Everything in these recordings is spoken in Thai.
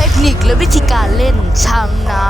ทคนิคและวิธีการเล่นช่างนะ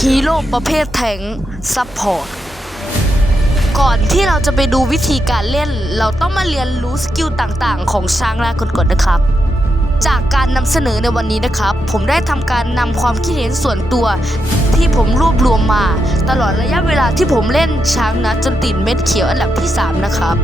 ฮีโร่ประเภทแทงซัพพอร์ตก่อนที่เราจะไปดูวิธีการเล่น เราต้องมาเรียนรู้สกิลต่างๆ ของช้างนาก่อนๆนะครับ จากการนำเสนอในวันนี้นะครับ ผมได้ทำการนำความคิดเห็นส่วนตัวที่ผมรวบรวมมา ตลอดระยะเวลาที่ผมเล่นช้างนะจนติดเม็ดเขียวอันดับที่ 3 นะครับ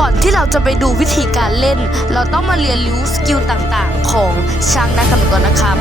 ก่อนที่เราจะไปดูวิธีการเล่น เราต้องมาเรียนรู้สกิลต่างๆ ของช้างนะกันก่อนนะครับ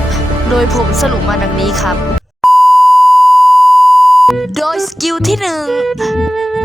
โดยผมสรุปมาดังนี้ครับ โดยสกิลที่หนึ่ง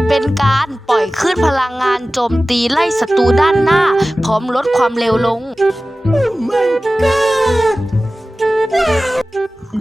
เป็นการปล่อยคลื่นพลังงานโจมตีไล่ศัตรูด้านหน้า พร้อมลดความเร็วลง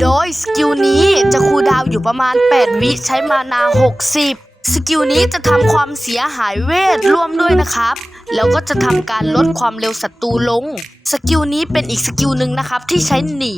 โดยสกิลนี้จะคูลดาวอยู่ประมาณ 8 วิใช้มานา 60 สกิลนี้จะทำความเสียหายเวทร่วมด้วยนะครับ แล้วก็จะทำการลดความเร็วศัตรูลง สกิลนี้เป็นอีกสกิลหนึ่งนะครับ ที่ใช้หนี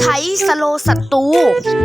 ใช้สโลศัตรู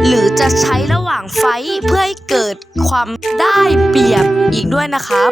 หรือจะใช้ระหว่างไฟเพื่อให้เกิดความได้เปรียบอีกด้วยนะครับ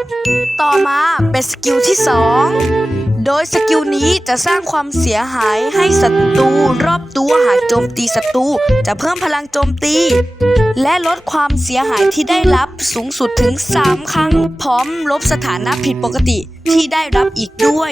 ต่อมาเป็นสกิลที่ 2 โดยสกิลนี้จะสร้างความเสียหายให้ศัตรูรอบตัวหากโจมตีศัตรูจะเพิ่มพลังโจมตี และลดความเสียหายที่ได้รับสูงสุดถึง 3 ครั้งพร้อมลบสถานะผิดปกติ ที่ได้รับอีกด้วย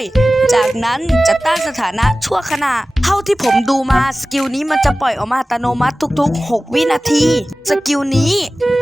จากนั้นจะต้านสถานะชั่วขณะ เท่าที่ผมดูมาสกิลนี้มันจะปล่อยออกมาอัตโนมัติทุก ๆ 6 วินาที สกิลนี้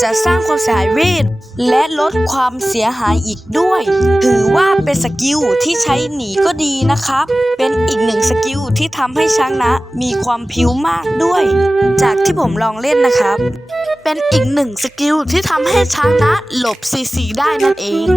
จะสร้างความเสียหายเวท และลดความเสียหายอีกด้วย ถือว่าเป็นสกิลที่ใช้หนีก็ดีนะครับ เป็นอีกหนึ่งสกิลที่ทำให้ช้างนะมีความพิ้วมากด้วย จากที่ผมลองเล่นนะครับ เป็นอีกหนึ่งสกิลที่ทำให้ช้างนะหลบซีซีได้นั่นเอง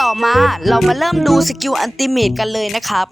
ต่อมาเรามาเริ่มดูสกิลอันติเมตกันเลยนะครับ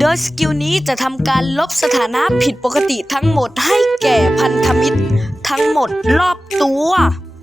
โดยสกิลนี้จะทำการลบสถานะผิดปกติทั้งหมดให้แก่พันธมิตร ทั้งหมดรอบตัว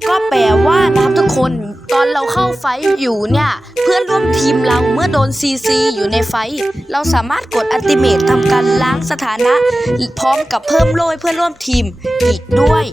ก็แปลว่านะครับทุกคนตอนเราเข้าไฟอยู่เนี่ย เพื่อนร่วมทีมเราเมื่อโดนซีซีอยู่ในไฟ เราสามารถกดอัติเมตทำการล้างสถานะ พร้อมกับเพิ่มโล่เพื่อนร่วมทีมอีกด้วย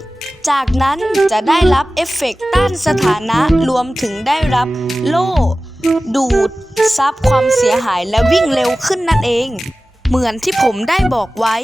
จากนั้นจะได้รับเอฟเฟกต์ต้านสถานะรวมถึงได้รับโล่ ดูดซับความเสียหายและวิ่งเร็วขึ้นนั่นเอง เหมือนที่ผมได้บอกไว้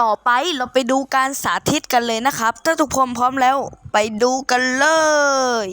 ต่อไปเราไปดูการสาธิตกันเลยนะครับ ถ้าทุกคนพร้อมแล้วไปดูกันเลย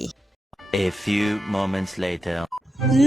A few moments later.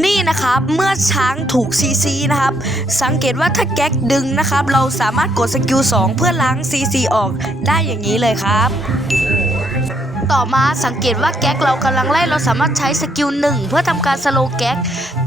นี่นะครับเมื่อช้างถูกซีซีนะครับ สังเกตว่าถ้าแก๊กดึงนะครับ เราสามารถกดสกิล2เพื่อล้างซีซีออกได้อย่างนี้เลยครับ ต่อมาสังเกตว่าแก๊กเรากำลังไล่เราสามารถใช้สกิล1เพื่อทำการสโลแก๊ก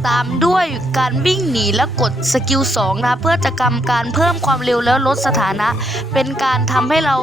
ตามด้วยการวิ่งหนีและกดสกิล2นะเพื่อจะกำการเพิ่มความเร็วแล้วลดสถานะ เป็นการทำให้เรา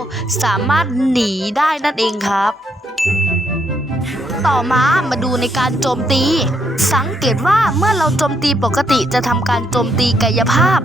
สามารถหนีได้นั่นเองครับต่อมามาดูในการโจมตี สังเกตว่าเมื่อเราโจมตีปกติจะทำการโจมตีกายภาพ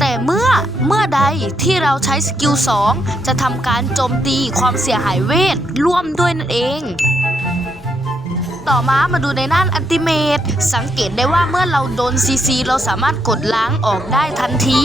แต่เมื่อเมื่อใดที่เราใช้สกิล 2 จะทำการโจมตีความเสียหายเวทร่วมด้วยนั่นเอง ต่อมามาดูในด้านอันติเมตสังเกตได้ว่าเมื่อเราโดนซีซีเราสามารถกดล้างออกได้ทันที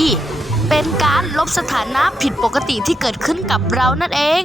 เป็นการลบสถานะผิดปกติที่เกิดขึ้นกับเรานั่นเอง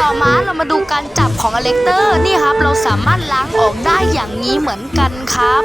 ต่อมาเรามาดูการจับของอเล็กเตอร์นี่ครับ เราสามารถล้างออกได้อย่างนี้เหมือนกันครับ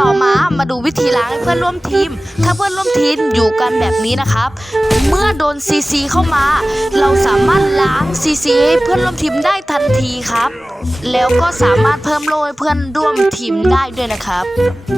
ต่อมามาดูวิธีล้างให้เพื่อนร่วมทีม ถ้าเพื่อนร่วมทีมอยู่กันแบบนี้นะครับ เมื่อโดนซีซีเข้ามา เราสามารถล้างซีซีให้เพื่อนร่วมทีมได้ทันทีครับ แล้วก็สามารถเพิ่มโล่ให้เพื่อนร่วมทีมได้ด้วยนะครับ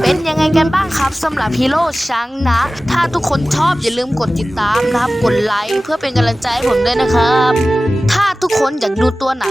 เป็นยังไงกันบ้างครับสำหรับฮีโร่ช้างนะ ถ้าทุกคนชอบอย่าลืมกดติดตามนะครับกดไลค์เพื่อเป็นกำลังใจให้ผมด้วยนะครับ ถ้าทุกคนอยากดูตัวไหน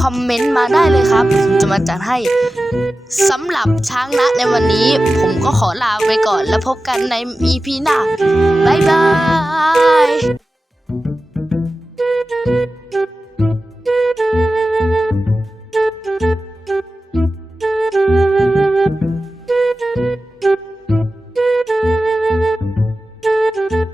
คอมเมนต์มาได้เลยครับจะมาจัดให้สำหรับช้างนะในวันนี้ ผมก็ขอลาไปก่อนแล้วพบกันใน EP หน้า บ๊ายบาย